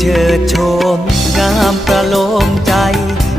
โชม งามประโลมใจ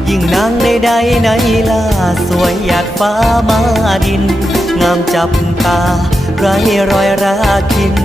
ยิ่งนางใดๆในล่าสวยหยาดฟ้ามาดิน งามจับตา ไรรอยราคิน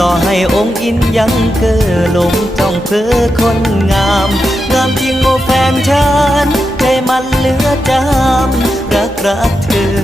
ต่อให้องค์อินยังเก้อหลงจ้องเพื่อคนงาม งามจริงโอแฟนฉันใจมันเหลือจามรักรักเธอ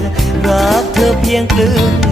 รักเธอเพียงคลื่นกิน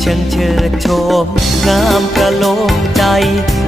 เชิงเชิดโชม งามประโลมใจ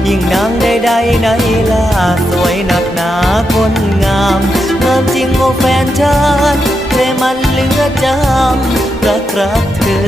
ยิ่งนางใดๆในล่าสวยหนักหนาคนงาม งามจริงโอแฟนฉันใจมันเหลือจามรักรักเธอ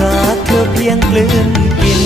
รักเธอเพียงกลืนกิน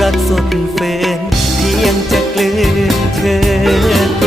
รักสุดเฟืนเพียงจะกลืนเธอ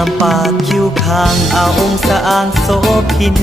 ามปากคิ้วคางอาองสะอางโสพิน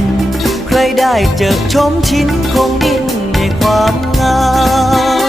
ใครได้เจอชมชิ้นคงดิ้นในความงา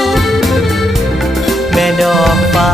มแม่ดอกฟ้า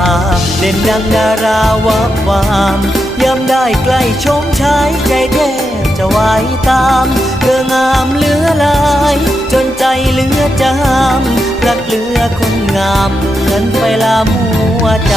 เด่นดังดาราวับวามยามได้ใกล้ชมชายใจแทบจะไหวตามเธองามเหลือหลาย จนใจเหลือจามรักเหลือ งามเหมือนไฟลามหัวใจ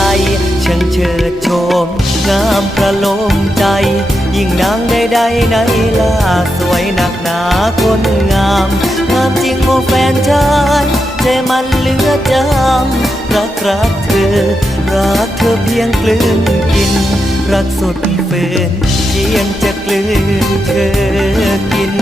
เชิงเชิดโชม งามประโลมใจ ยิ่งนางใดๆในล่าสวยหนักหนาคนงาม งามจริงโอแฟนชายใจมันเหลือจามรักรักเธอ รักเธอเพียงกลืนกิน รักสุดเฟืนเพียงจะกลืนเธอกิน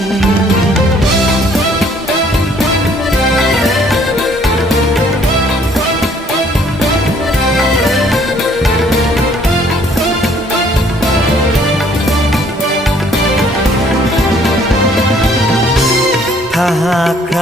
าหากใคร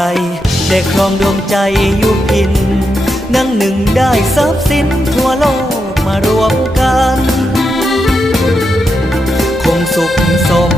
ได้ครองดวงใจอยู่พิน นั่งหนึ่งได้ทรัพย์สินทั่วโลกมารวมกัน คงสุขสม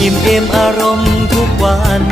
อิ่มเอมอารมณ์ทุกวัน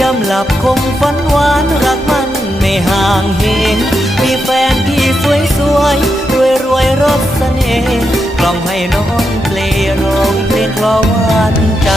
ย่ำหลับคงฝันหวานรักมันไม่ห่างเห็นมีแฟนที่สวยสวยรวยรวยรสเสน่ห์กล่อมให้นอนเพลงร้องเพลงคลอหวานใจ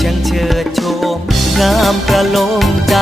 ช่างเชิดโชม งามประโลมใจ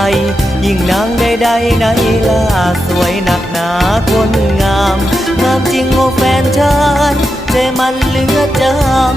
ยิ่งนางใดๆในล่าสวยหนักหนาคนงาม งามจริงโอแฟนฉันใจมันเหลือจาง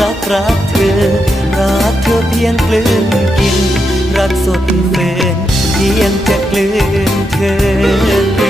รักรักเธอ รักเธอเพียงกลืนกิน รักสุดเฟืนเพียงจะกลืนเธอ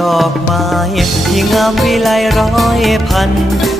ดอกไม้ที่งามวิไลร้อยพัน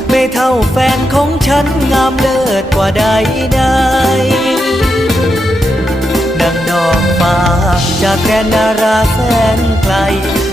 ไม่เท่าแฟนของฉันงามเลิศกว่าใดใดดังดอกฟ้าจากแดนนาราแสนไกล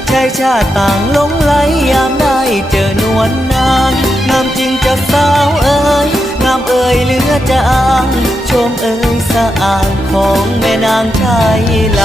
ชายชาติต่างลงไหลยามได้เจอนวลนางงามจริงจะสาวเอ๋ยงามเอ่ยเหลือจะอ้าง ชมเอ่ยสะอางของแม่นางชายไหล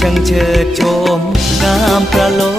ช่างเชิดชมงามประโลม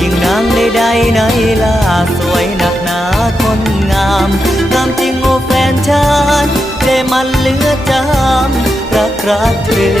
ยิ่งนางใดๆในล่าสวยหนักหนาคนงามงามจริงโอแฟนฉันใจมันเหลือจามรักรักเธอ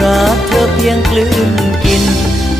รักเธอเพียงกลืนกิน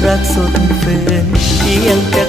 รักสุดฝืนเพียงจะ